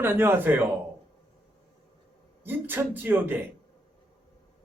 여러분 안녕하세요. 인천 지역에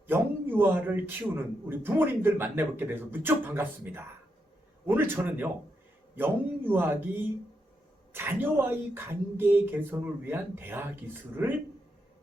영유아를 키우는 우리 부모님들 만나뵙게 돼서 무척 반갑습니다. 오늘 저는요, 영유아기 자녀와의 관계 개선을 위한 대화 기술을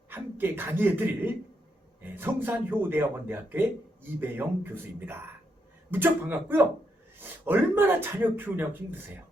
함께 강의해 드릴 예, 성산효대학원대학교의 이배영 교수입니다. 무척 반갑고요. 얼마나 자녀 키우냐고 힘드세요.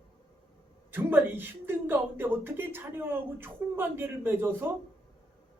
정말 이 힘든 가운데 어떻게 자녀하고 좋은 관계를 맺어서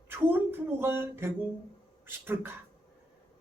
좋은 부모가 되고 싶을까?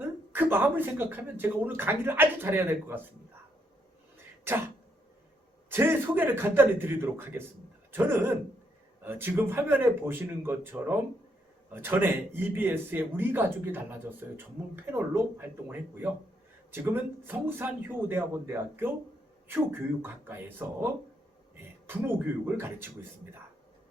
응? 그 마음을 생각하면 제가 오늘 강의를 아주 잘해야 될 것 같습니다. 자, 제 소개를 간단히 드리도록 하겠습니다. 저는 어, 지금 화면에 보시는 것처럼 어, 전에 EBS의 우리 가족이 달라졌어요. 전문 패널로 활동을 했고요. 지금은 성산효대학원대학교 효교육학과에서 예, 부모 교육을 가르치고 있습니다.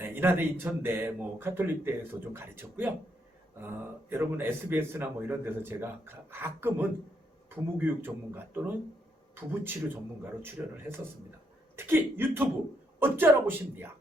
예, 인하대 인천대 뭐 카톨릭대에서 좀 가르쳤고요. 어, 여러분 SBS나 뭐 이런 데서 제가 가- 가끔은 부모 교육 전문가 또는 부부 치료 전문가로 출연을 했었습니다. 특히 유튜브 어쩌라고 심리학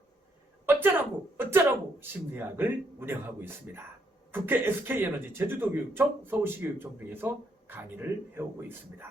어쩌라고 어쩌라고 심리학을 운영하고 있습니다. 국회 SK에너지 제주도 교육청 서울시 교육청 등에서 강의를 해오고 있습니다.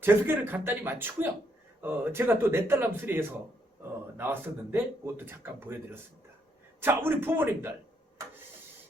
제 소개를 간단히 마치고요. 어, 제가 또 넷달람 3에서 어, 나왔었는데 그것도 잠깐 보여드렸습니다. 자, 우리 부모님들.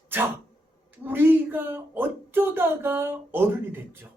자, 우리가 어쩌다가 어른이 됐죠.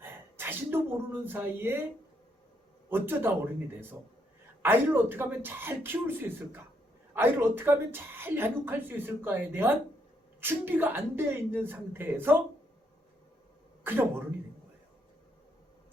네, 자신도 모르는 사이에 어쩌다 어른이 돼서 아이를 어떻게 하면 잘 키울 수 있을까? 아이를 어떻게 하면 잘 양육할 수 있을까에 대한 준비가 안 되어 있는 상태에서 그냥 어른이 된 거예요.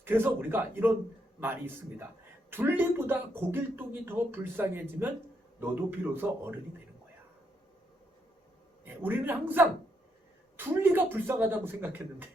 그래서 우리가 이런 말이 있습니다. 둘리보다 고길동이 더 불쌍해지면 너도 비로소 어른이 되는 거야. 예, 우리는 항상 둘리가 불쌍하다고 생각했는데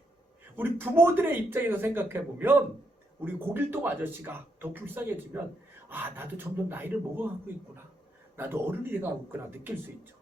우리 부모들의 입장에서 생각해 보면 우리 고길동 아저씨가 더 불쌍해지면 아 나도 점점 나이를 먹어가고 있구나. 나도 어른이 돼가고 있구나 느낄 수 있죠.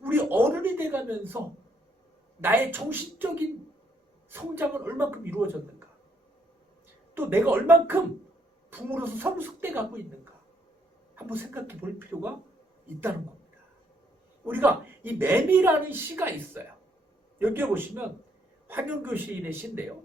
우리 어른이 돼가면서 나의 정신적인 성장은 얼만큼 이루어졌는가? 또 내가 얼만큼 부모로서 성숙돼 가고 있는가? 한번 생각해 볼 필요가 있다는 겁니다. 우리가 이 매미라는 시가 있어요. 여기에 보시면 황영교 시인의 시인데요.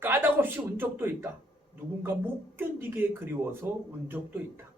까닭없이 운 적도 있다. 누군가 못 견디게 그리워서 운 적도 있다.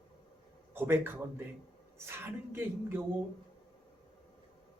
고백하건대 사는 게 힘겨워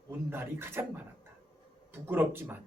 운 날이 가장 많았다. 부끄럽지만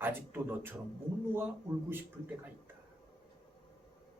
아직도 너처럼 목 놓아 울고 싶을 때가 있다.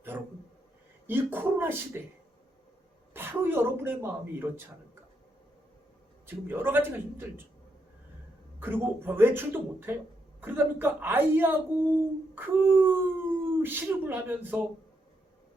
여러분, 이 코로나 시대에 바로 여러분의 마음이 이렇지 않을까? 지금 여러 가지가 힘들죠. 그리고 외출도 못해요. 그러다 보니까 아이하고 그 씨름을 하면서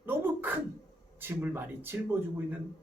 너무 큰 짐을 많이 짊어지고 있는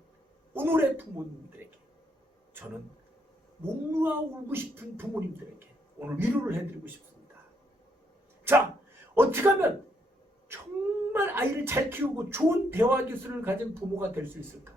오늘의 부모님들에게 저는 목 놓아 울고 싶은 부모님들에게 오늘 위로를 해드리고 싶습니다. 자, 어떻게 하면 정말 아이를 잘 키우고 좋은 대화 기술을 가진 부모가 될 수 있을까?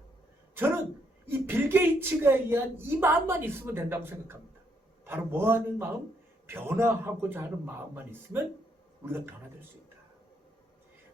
저는 이 빌 게이츠가 의한 이 마음만 있으면 된다고 생각합니다. 바로 뭐 하는 마음? 변화하고자 하는 마음만 있으면 우리가 변화될 수 있다.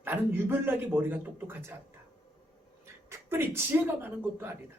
나는 유별나게 머리가 똑똑하지 않다. 특별히 지혜가 많은 것도 아니다.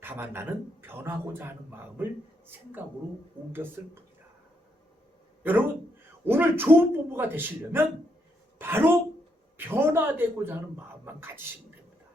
다만 나는 변하고자 하는 마음을 생각으로 옮겼을 뿐이다. 여러분, 오늘 좋은 부부가 되시려면 바로 변화되고자 하는 마음만 가지시면 됩니다.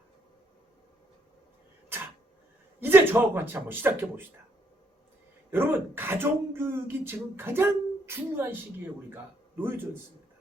자, 이제 저하고 같이 한번 시작해 봅시다. 여러분, 가정교육이 지금 가장 중요한 시기에 우리가 놓여져 있습니다.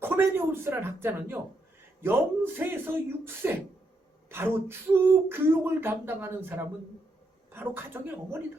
코메니우스라는 학자는요, 0세에서 6세, 바로 주 교육을 담당하는 사람은 바로 가정의 어머니다.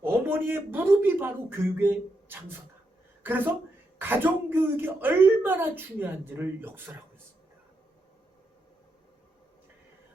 어머니의 무릎이 바로 교육의 장소다. 그래서 가정교육이 얼마나 중요한지를 역설하고 있습니다.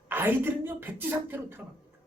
아이들은요, 백지 상태로 태어납니다.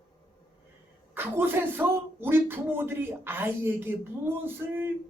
그곳에서 우리 부모들이 아이에게 무엇을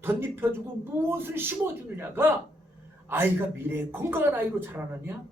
덧입혀주고 무엇을 심어주느냐가 아이가 미래에 건강한 아이로 자라느냐,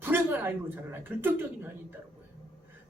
불행한 아이로 자라느냐 결정적인 영향이 있다는 거예요.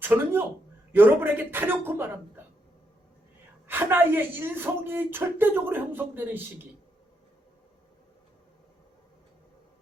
저는요, 여러분에게 타놓고 말합니다. 하나의 인성이 절대적으로 형성되는 시기.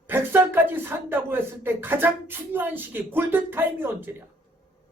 100살까지 산다고 했을 때 가장 중요한 시기, 골든타임이 언제냐?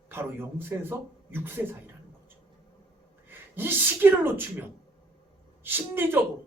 바로 0세에서 6세 사이라는 거죠. 이 시기를 놓치면 심리적으로,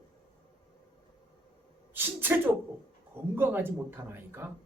신체적으로 건강하지 못한 아이가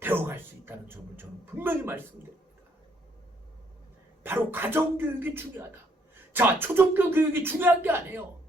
되어갈 수 있다는 점을 저는 분명히 말씀드립니다. 바로 가정교육이 중요하다. 자, 초등교 교육이 중요한 게 아니에요.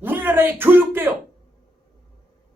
우리나라의 교육개혁,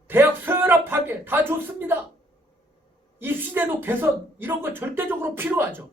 대학 서열화 파괴 다 좋습니다. 입시제도 개선 이런 거 절대적으로 필요하죠.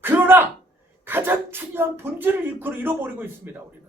그러나 가장 중요한 본질을 일부러 잃어버리고 있습니다. 우리는.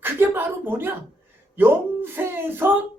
그게 바로 뭐냐? 0세에서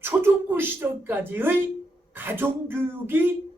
초중고 시절까지의 가정교육이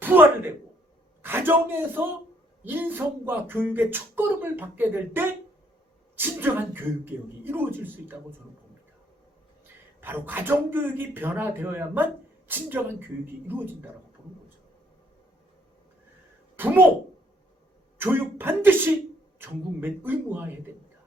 부활을 되고 가정에서 인성과 교육의 첫걸음을 받게 될 때 진정한 교육개혁이 이루어질 수 있다고 저는 봅니다. 바로 가정교육이 변화되어야만 진정한 교육이 이루어진다고 보는 거죠. 부모 교육 반드시 전국민 의무화해야 됩니다.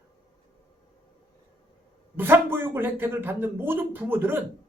무상보육을 혜택을 받는 모든 부모들은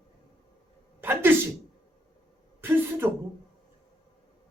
반드시 필수적으로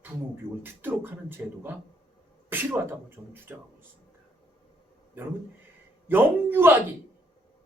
부모 교육을 듣도록 하는 제도가 필요하다고 저는 주장하고 있습니다. 여러분, 영유아기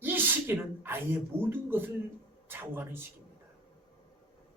이 시기는 아이의 모든 것을 좌우하는 시기입니다.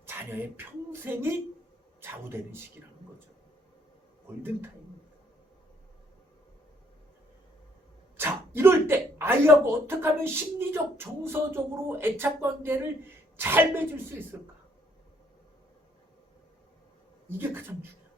자녀의 평생이 좌우되는 시기라는 거죠. 골든타임입니다. 자, 이럴 때 아이하고 어떻게 하면 심리적, 정서적으로 애착관계를 잘 맺을 수 있을까? 이게 가장 중요해요.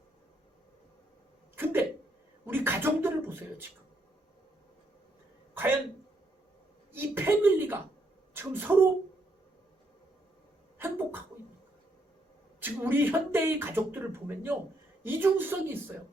근데 우리 가정들을 보세요, 지금. 과연 이 패밀리가 지금 서로 행복하고 있는가? 지금 우리 현대의 가족들을 보면요. 이중성이 있어요.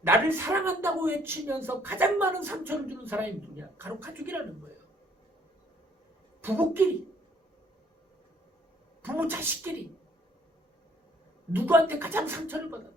나를 사랑한다고 외치면서 가장 많은 상처를 주는 사람이 누구냐? 바로 가족이라는 거예요. 부부끼리, 부모 자식끼리 누구한테 가장 상처를 받았냐?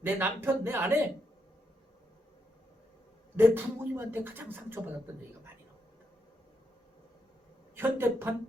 내 남편, 내 아내, 내 부모님한테 가장 상처받았던 얘기가 나옵니다. 현대판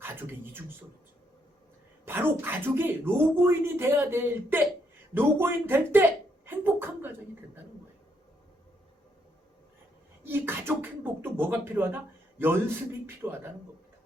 가족의 이중성이죠. 바로 가족이 로고인이 돼야 될 때, 로고인 될 때 행복한 가정이 된다는 거예요. 이 가족 행복도 뭐가 필요하다? 연습이 필요하다는 겁니다.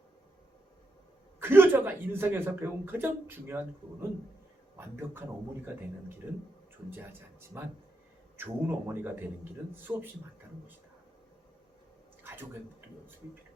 그 여자가 인생에서 배운 가장 중요한 교훈은 완벽한 어머니가 되는 길은 존재하지 않지만 좋은 어머니가 되는 길은 수없이 많다는 것이다. 가족 행복도 연습이 필요해.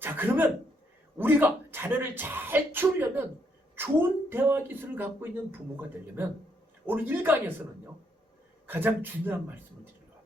자, 그러면 우리가 자녀를 잘 키우려면 좋은 대화 기술을 갖고 있는 부모가 되려면 오늘 1강에서는요. 가장 중요한 말씀을 드리려 합니다.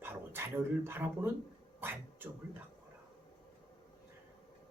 바로 자녀를 바라보는 관점을 바꿔라.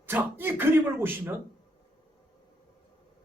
자, 이 그림을 보시면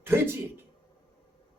돼지에게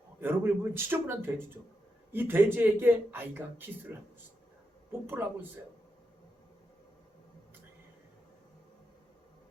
어, 여러분이 보면 지저분한 돼지죠. 이 돼지에게 아이가 키스를 하고 있습니다. 뽀뽀를 하고 있어요.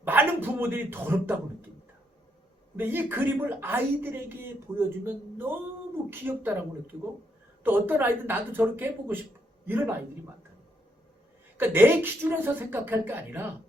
많은 부모들이 더럽다고 느낍니다. 근데 이 그림을 아이들에게 보여주면 너무 귀엽다라고 느끼고 또 어떤 아이들 나도 저렇게 해보고 싶어 이런 아이들이 거예요. 그러니까 내 기준에서 생각할 게 아니라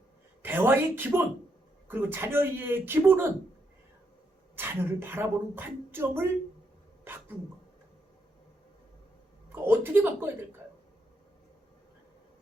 대화의 기본 그리고 자녀의 기본은 자녀를 바라보는 관점을 바꾸는 겁니다. 그러니까 어떻게 바꿔야 될까요?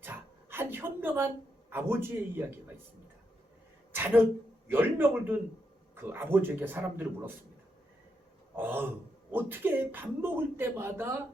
자, 한 현명한 아버지의 이야기가 있습니다. 자녀 10명을 둔 그 아버지에게 사람들이 물었습니다. 어, 어떻게 밥 먹을 때마다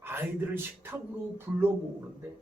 아이들을 식탁으로 불러 모으는데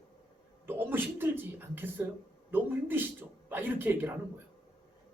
너무 힘들지 않겠어요? 너무 힘드시죠? 막 이렇게 얘기를 하는 거예요.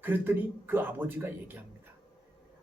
그랬더니 그 아버지가 얘기합니다.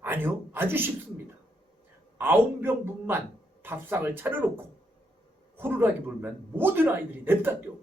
아니요, 아주 쉽습니다. 아홉 명분만 밥상을 차려놓고 호루라기 불면 모든 아이들이 냅다 뛰어.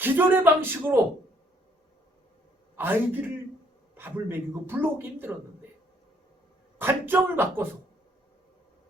기존의 방식으로 아이들을 밥을 먹이고 불러오기 힘들었는데 관점을 바꿔서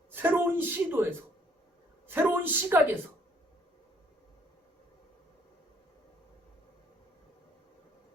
새로운 시도에서 새로운 시각에서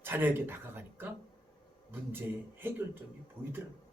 자녀에게 다가가니까 문제의 해결점이 보이더라고요.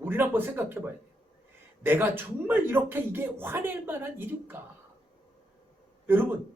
우리는 한번 생각해 봐야 돼요. 내가 정말 이렇게 이게 화낼 만한 일일까? 여러분,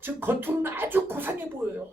지금 겉으로는 아주 고상해 보여요.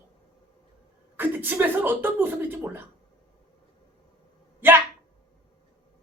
근데 집에서는 어떤 모습일지 몰라. 야!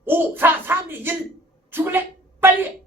5, 4, 3, 2, 1 죽을래? 빨리 해!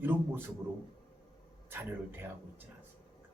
이런 모습으로 자녀를 대하고 있지 않습니까?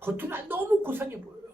겉으로 너무 고상해 보여요.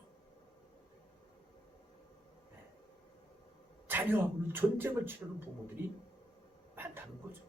네. 자녀하고는 전쟁을 치르는 부모들이 많다는 거죠.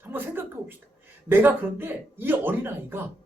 한번 생각해 봅시다. 내가 그런데 이 어린아이가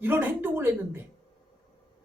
이런 행동을 했는데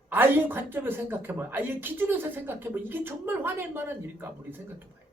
아이의 관점에서 생각해봐요. 아이의 기준에서 생각해봐요. 이게 정말 화낼 만한 일일까 우리 생각해봐야 돼.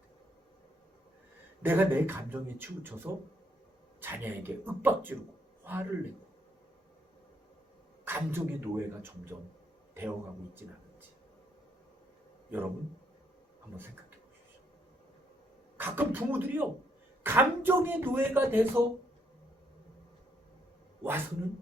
내가 내 감정에 치우쳐서 자녀에게 윽박지르고 화를 내고 감정의 노예가 점점 되어가고 있지는 않은지 여러분 한번 생각해 보십시오. 가끔 부모들이요 감정의 노예가 돼서 와서는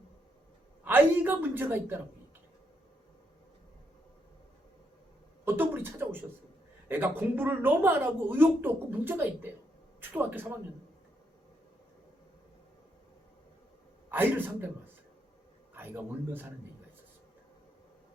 아이가 문제가 있다라고 얘기해요. 어떤 분이 찾아오셨어요. 애가 공부를 너무 안 하고 의욕도 없고 문제가 있대요. 초등학교 3학년. 아이를 상대로 왔어요. 아이가 울면서 하는 얘기가 있었습니다.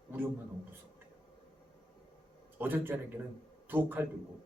우리 엄마 너무 무섭대요. 어제 저녁에는 두어 칼 들고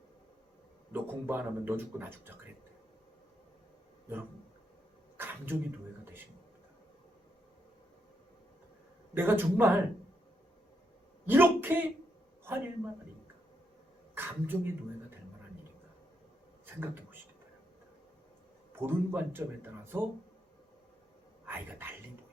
너 공부 안 하면 너 죽고 나 죽자. 여러분 감정의 노예가 되신 겁니다. 내가 정말 이렇게 화낼 만한 일인가? 감정의 노예가 될 만한 일인가? 생각해 보시기 바랍니다. 보는 관점에 따라서 아이가 달리 보입니다.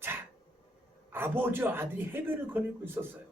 자, 아버지와 아들이 해변을 거닐고 있었어요.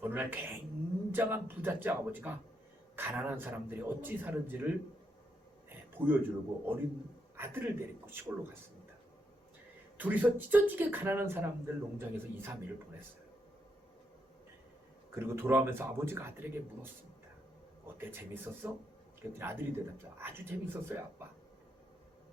어느 날 굉장한 부잣집 아버지가 가난한 사람들이 어찌 사는지를 예, 보여주려고 어린 아들을 데리고 시골로 갔습니다. 둘이서 찢어지게 가난한 사람들 농장에서 2, 3일을 보냈어요. 그리고 돌아오면서 아버지가 아들에게 물었습니다. 어때 재밌었어? 그랬더니 아들이 대답했죠. 아주 재밌었어요 아빠.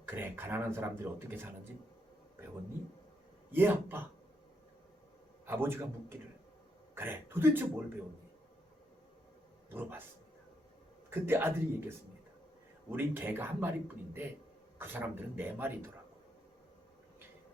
그래 가난한 사람들이 어떻게 사는지 배웠니? 예 아빠. 아버지가 묻기를 그래 도대체 뭘 배웠니? 물어봤습니다. 그때 아들이 얘기했습니다. 우린 개가 한 마리뿐인데 그 사람들은 네 마리더라고.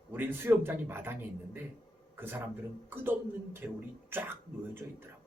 우린 수영장이 마당에 있는데 그 사람들은 끝없는 개울이 쫙 놓여져 있더라고요.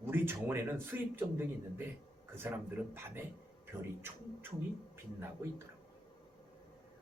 우리 정원에는 수입정등이 있는데 그 사람들은 밤에 별이 총총히 빛나고 있더라고요.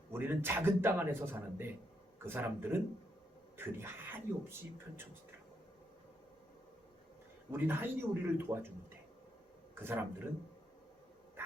우리는 작은 땅 안에서 사는데 그 사람들은 들이 한이 없이 펼쳐지더라고요. 우린 하인이 우리를 도와주는데 그 사람들은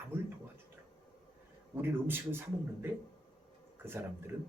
남을 도와주더라고요. 우리는 음식을 사 먹는데 그 사람들은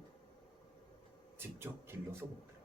직접 길러서 먹더라고요.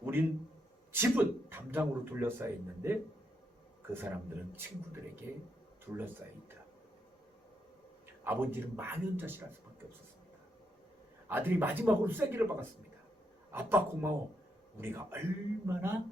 우린 집은 담장으로 둘러싸여 있는데 그 사람들은 친구들에게 둘러싸여 있더라고요. 아버지는 망연자실할 수밖에 없었습니다. 아들이 마지막으로 쐐기를 박았습니다. 아빠 고마워. 우리가 얼마나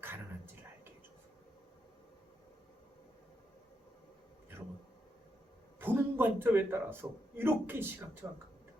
가난한지를 알게 해줘서. 여러분, 관점에 따라서 이렇게 시각 정확합니다.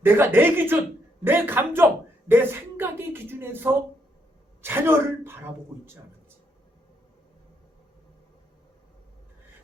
내가 내 기준, 내 감정, 내 생각의 기준에서 자녀를 바라보고 있지 않은지.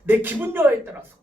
내 기분 여하에 따라서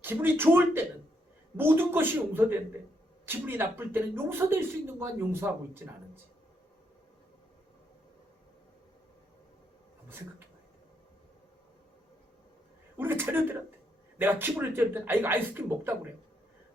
기분이 좋을 때는 모든 것이 용서되는데 기분이 나쁠 때는 용서될 수 있는 건 용서하고 있지는 않은지. 한번 생각해 봐야 돼. 우리가 자녀들한테 내가 기분을 때 아이가 아이스크림 먹다 그래요.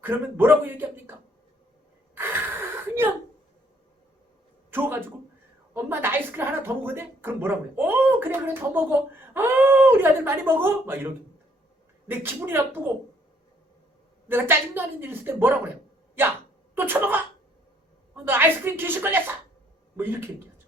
그러면 뭐라고 얘기합니까? 그냥 줘가지고 엄마 나 아이스크림 하나 더 먹어도 돼? 그럼 뭐라고 그래? 오 그래 그래 더 먹어. 아 우리 아들 많이 먹어. 막 이렇게. 내 기분이 나쁘고 내가 짜증나는 일 있을 때 뭐라고 그래요? 야 또 쳐먹어. 어, 너 아이스크림 귀신 걸렸어. 뭐 이렇게 얘기하죠.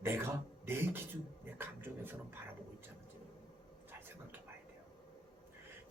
내가 내 기준, 내 감정에서는 바라보고 있지 않은지를 잘 생각해 봐야 돼요.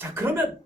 자, 그러면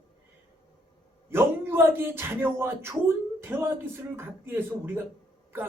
영유아기의 자녀와 좋은 대화 기술을 갖기 위해서 우리가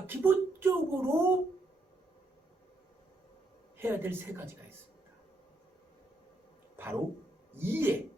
기본적으로 해야 될 세 가지가 있습니다. 바로 이해,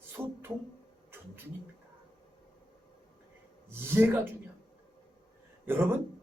소통, 존중입니다. 이해가 중요합니다. 여러분,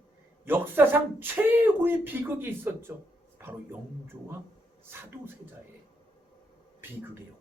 역사상 최고의 비극이 있었죠. 바로 영조와 사도세자의 역사입니다.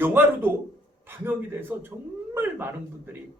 영화로도 방역에 대해서 정말 많은 분들이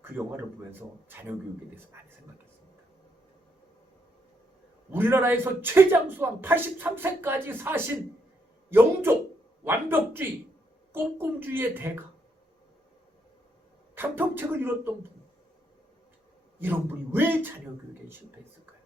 그 영화를 보면서 자녀 교육에 대해서 많이 생각했습니다. 우리나라에서 최장수왕 83세까지 사신 영족, 완벽주의, 꼼꼼주의의 대가, 단평책을 이뤘던 분, 이런 분이 왜 자녀 교육에 실패했을까요?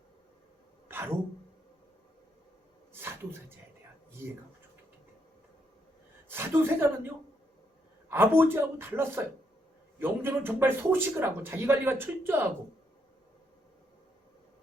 바로 사도세자에 대한 이해가 부족했기 때문입니다. 사도세자는요, 아버지하고 달랐어요. 영주는 정말 소식을 하고 자기 관리가 철저하고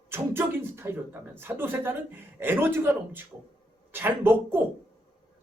정적인 스타일이었다면 사도세자는 에너지가 넘치고 잘 먹고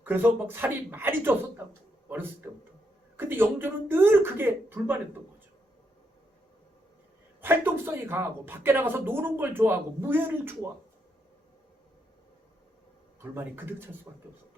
그래서 막 살이 많이 쪘었다고 어렸을 때부터. 근데 영주는 늘 그게 불만했던 거죠. 활동성이 강하고 밖에 나가서 노는 걸 좋아하고 무예를 좋아하고 불만이 그득 찰 수밖에 없었던 거죠.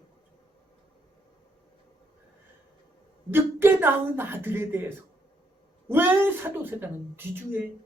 늦게 낳은 아들에 대해서 왜 사도세자는 뒤중에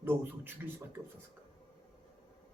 넣어서 죽일 수밖에 없었을까요?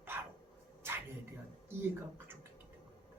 바로 자녀에 대한 이해가 부족했기 때문입니다.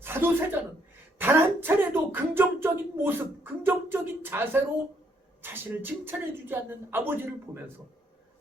사도세자는 단 한 차례도 긍정적인 모습, 긍정적인 자세로 자신을 칭찬해주지 않는 아버지를 보면서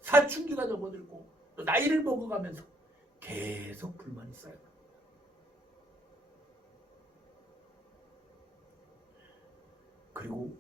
사춘기가 접어들고 또 나이를 먹어가면서 계속 불만이 쌓여갑니다. 그리고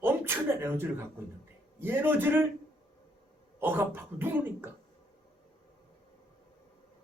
엄청난 에너지를 갖고 있는데 이 에너지를 억압하고 누르니까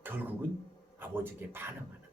결국은 아버지에게 반항하는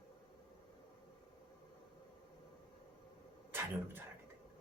자녀로 자라게 됩니다.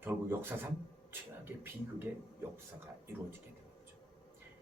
결국 역사상 최악의 비극의 역사가 이루어지게 되는 거죠.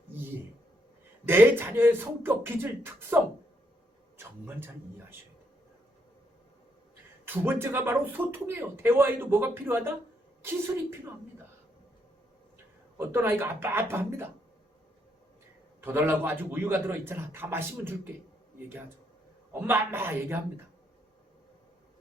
이해. 내 자녀의 성격, 기질, 특성 정말 잘 이해하셔야 됩니다. 두 번째가 바로 소통이에요. 대화에도 뭐가 필요하다? 기술이 필요합니다. 어떤 아이가 아빠 아빠 합니다. 더 달라고 아직 우유가 들어있잖아. 다 마시면 줄게. 얘기하죠. 엄마 엄마 얘기합니다.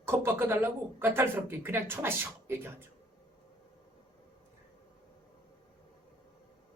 컵 바꿔달라고 까탈스럽게 그냥 쳐마셔. 얘기하죠.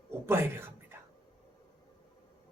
오빠에게 갑니다.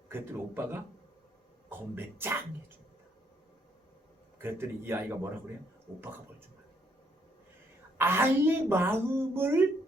그랬더니 오빠가 건배 짱 해줍니다. 그랬더니 이 아이가 뭐라 그래요? 오빠가 뭘 좀. 아이의 마음을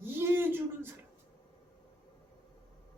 이해해주는 사람.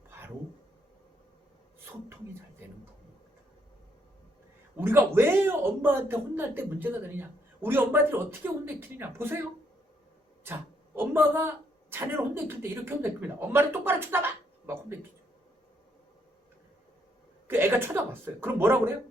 바로 소통이 잘 되는 부분입니다. 우리가 왜 엄마한테 혼날 때 문제가 되느냐? 우리 엄마들이 어떻게 혼내키느냐? 보세요. 자, 엄마가 자녀를 혼내킬 때 이렇게 혼내킵니다. 엄마를 똑바로 쳐다봐! 막 혼내키죠. 그 애가 쳐다봤어요. 그럼 뭐라 그래요?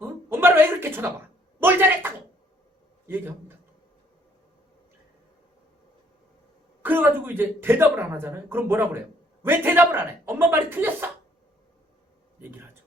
어? 엄마를 왜 그렇게 쳐다봐? 뭘 잘했다고! 얘기합니다. 그래가지고 이제 대답을 안 하잖아요. 그럼 뭐라 그래요? 왜 대답을 안 해? 엄마 말이 틀렸어! 얘기를 하죠.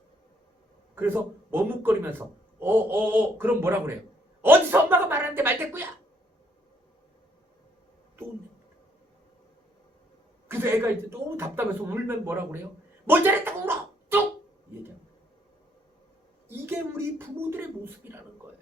그래서 머뭇거리면서 어어어 그럼 뭐라 그래요? 어디서 엄마가 말하는데 말대꾸야? 또 혼냅니다. 그래서 애가 이제 너무 답답해서 울면 뭐라 그래요? 뭘 잘했다고 울어! 뚝! 얘기합니다. 이게 우리 부모들의 모습이라는 거예요.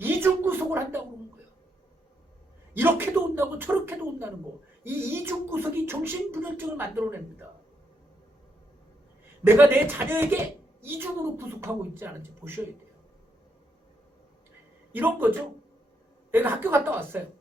이중구속을 한다고 그러는 거예요. 이렇게도 온다고 저렇게도 온다는 거. 이 이중구속이 정신분열증을 만들어냅니다. 내가 내 자녀에게 이중으로 구속하고 있지 않은지 보셔야 돼요. 이런 거죠. 내가 학교 갔다 왔어요.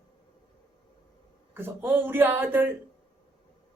그래서 어 우리 아들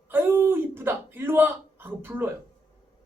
아유 이쁘다 일로 와 하고 불러요.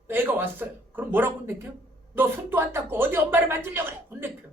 애가 왔어요. 그럼 뭐라고 혼내켜? 너 손도 안 닦고 어디 엄마를 만지려고 그래 혼내켜.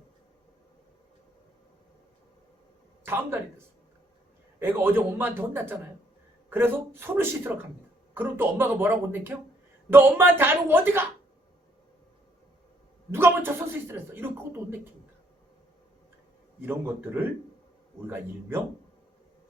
다음 날이 됐습니다. 애가 어제 엄마한테 혼났잖아요. 그래서 손을 씻으러 갑니다. 그럼 또 엄마가 뭐라고 혼내켜? 너 엄마한테 안 오고 어디 가? 누가 먼저 손 씻으랬어? 이런 것도 혼내킵니다. 이런 것들을 우리가 일명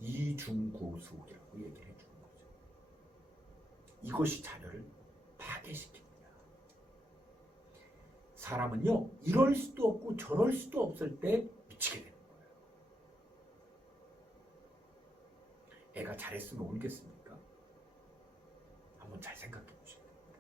이중고속이라고 얘기해 주는 거죠. 이것이 자녀를 파괴시킵니다. 사람은요, 이럴 수도 없고 저럴 수도 없을 때 미치게 됩니다. 애가 잘했으면 울겠습니까? 한번 잘 생각해 보셔야 됩니다.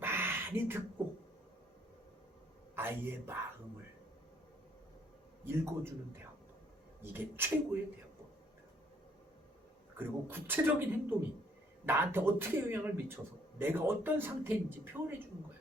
많이 듣고 아이의 마음을 읽어주는 대학법. 이게 최고의 대학법입니다. 그리고 구체적인 행동이 나한테 어떻게 영향을 미쳐서 내가 어떤 상태인지 표현해 주는 거예요.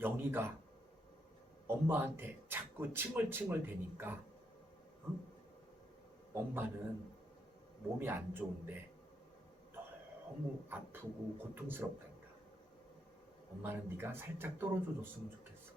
영희가 엄마한테 자꾸 칭얼칭얼 대니까 응? 엄마는 몸이 안 좋은데 너무 아프고 고통스럽단다. 엄마는 네가 살짝 떨어져 줬으면 좋겠어.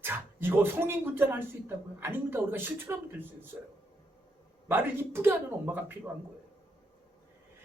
자, 이거 성인 군자는 할 수 있다고요? 아닙니다. 우리가 실천하면 될 수 있어요. 말을 이쁘게 하는 엄마가 필요한 거예요.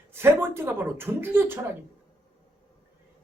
세 번째가 바로 존중의 철학입니다.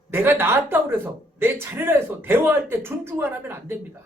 내가 낳았다고 그래서 내 자녀라 해서 대화할 때 존중 안 하면 안 됩니다.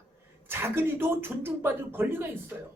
작은이도 존중받을 권리가 있어요.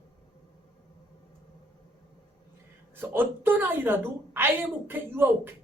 그래서 어떤 아이라도 okay, you are okay.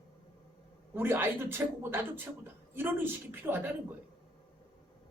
우리 아이도 최고고 나도 최고다. 이런 의식이 필요하다는 거예요.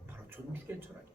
바로 존중의 철학입니다.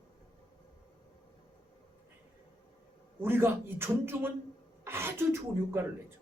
우리가 이 존중은 아주 좋은 효과를 내죠.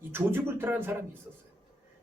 이 조지 불트라는 사람이 있었어요.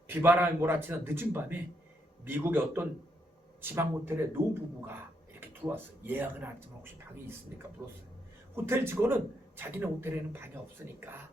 비바람이 몰아치는 늦은 밤에 미국의 어떤 지방 호텔에 노부부가 이렇게 들어왔어요. 예약은 안 했지만 혹시 방이 있습니까? 물었어요. 호텔 직원은 자기네 호텔에는 방이 없으니까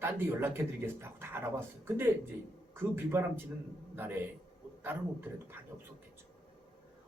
딴 데 연락해드리겠습니다 하고 다 알아봤어요. 근데 이제 그 비바람 치는 날에 다른 호텔에도 방이 없었겠죠.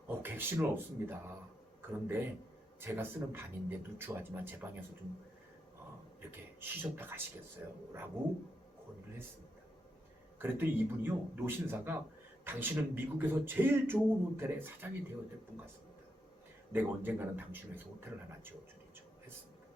어, 객실은 없습니다. 그런데 제가 쓰는 방인데 누추하지만 제 방에서 좀 어, 이렇게 쉬셨다 가시겠어요? 라고 건의를 했습니다. 그랬더니 이분이요 노신사가 당신은 미국에서 제일 좋은 호텔의 사장이 되어야 될 분 같습니다. 내가 언젠가는 당신을 위해서 호텔을 하나 지어주리죠 했습니다.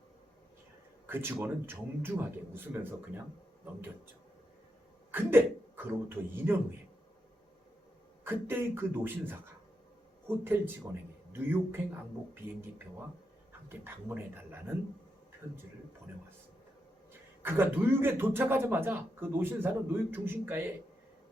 그 직원은 정중하게 웃으면서 그냥 넘겼죠. 근데 그로부터 2년 후에 그때의 그 노신사가 호텔 직원에게 뉴욕행 왕복 비행기표와 함께 방문해 달라는 편지를 보내왔습니다. 그가 뉴욕에 도착하자마자 그 노신사는 뉴욕 중심가에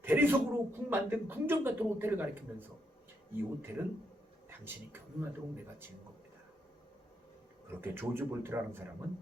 대리석으로 국 만든 궁전 같은 호텔을 가리키면서 이 호텔은 당신이 경영하도록 내가 지은 겁니다. 그렇게 조지 볼트라는 사람은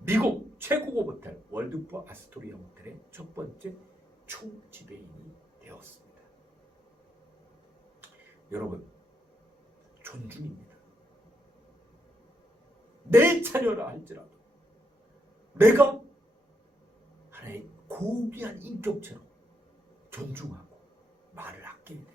미국 최고급 호텔 월드포 아스토리아 호텔의 첫 번째 총지배인이 되었습니다. 여러분 존중입니다. 내 자녀라 할지라도 내가 고귀한 인격체로 존중하고 말을 아껴야 됩니다.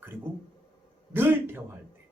그리고 늘 대화할 때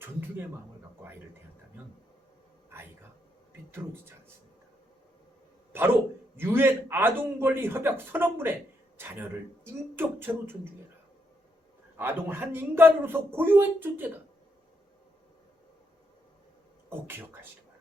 존중의 마음을 갖고 아이를 대한다면 아이가 비뚤어지지 않습니다. 바로 유엔 아동권리 협약 선언문에 자녀를 인격체로 존중해라. 아동은 한 인간으로서 고유한 존재다. 꼭 기억하시기 바랍니다.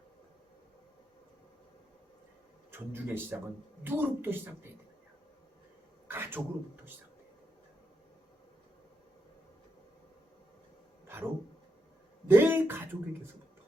존중의 시작은 누구로부터 시작돼야 되느냐? 가족으로부터 시작돼야 됩니다. 바로 내 가족에게서부터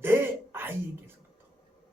내 아이에게서부터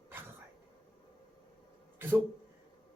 다가가야 돼요. 그래서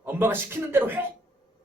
엄마가 시키는 대로 해!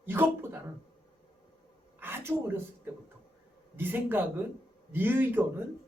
이것보다는 아주 어렸을 때부터 네 생각은 네 의견은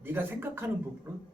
네가 생각하는 부분은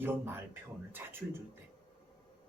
이런 말 표현을 자주 해줄 때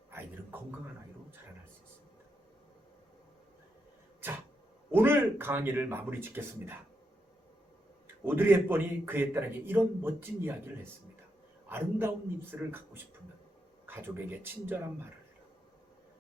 아이들은 건강한 아이로 자라날 수 있습니다. 자, 오늘 강의를 마무리 짓겠습니다. 오드리 헵번이 그의 딸에게 이런 멋진 이야기를 했습니다. 아름다운 입술을 갖고 싶으면 가족에게 친절한 말을 해라.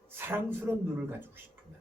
사랑스러운 눈을 가지고 싶으면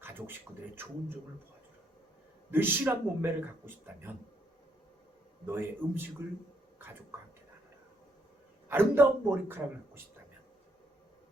가족 식구들의 좋은 점을 보아주라. 늘씬한 몸매를 갖고 싶다면 너의 음식을. 아름다운 머리카락을 갖고 싶다면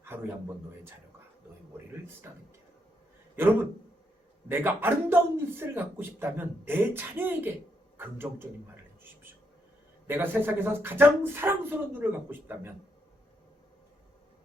하루에 한 번 너의 자녀가 너의 머리를 쓰다듬게 하라. 여러분, 내가 아름다운 입술을 갖고 싶다면 내 자녀에게 긍정적인 말을 해주십시오. 내가 세상에서 가장 사랑스러운 눈을 갖고 싶다면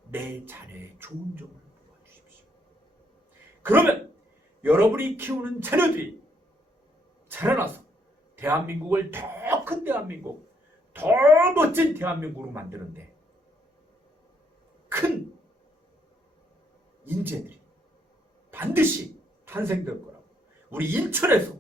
내 자녀의 좋은 점을 보아주십시오. 그러면 여러분이 키우는 자녀들이 자라나서 대한민국을 더 큰 대한민국, 더 멋진 대한민국으로 만드는데 큰 인재들이 반드시 탄생될 거라고 우리 인천에서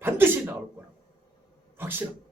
반드시 나올 거라고 확실합니다.